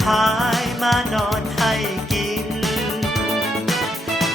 านอนให้กิน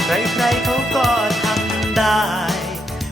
ใครๆเขาก็ทำได้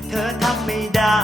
เธอทำไม่ได้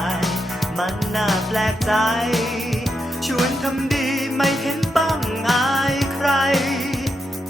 มันน่าแปลกใจ ชวนทำดีไม่เห็นต้องอายใคร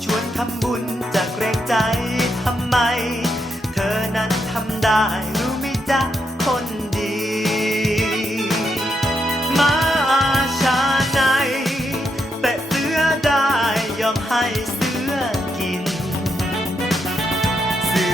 ชวนทำบุญจะเกรงใจทำไม เธอนั้นทำได้รู้ไหมจ๊ะ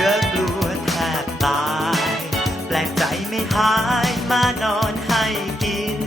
เสือกลัวแทบตาย แปลกใจไม่หายมานอนให้กิน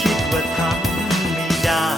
คิดว่าทำไม่ได้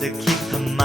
จะคิดทำไม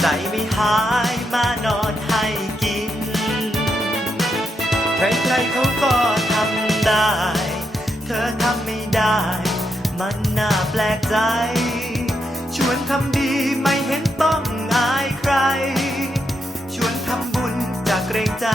ใจไม่หายมานอนให้กิน ใครๆเขาก็ทำได้ เธอทำไม่ได้ มันน่าแปลกใจ ชวนทำดีไม่เห็นต้องอายใคร ชวนทำบุญจากเกรงใจ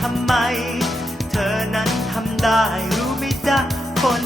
ทำไม เธอนั้นทำได้รู้ไหมจ๊ะคน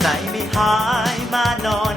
ใจไม่หายมานอน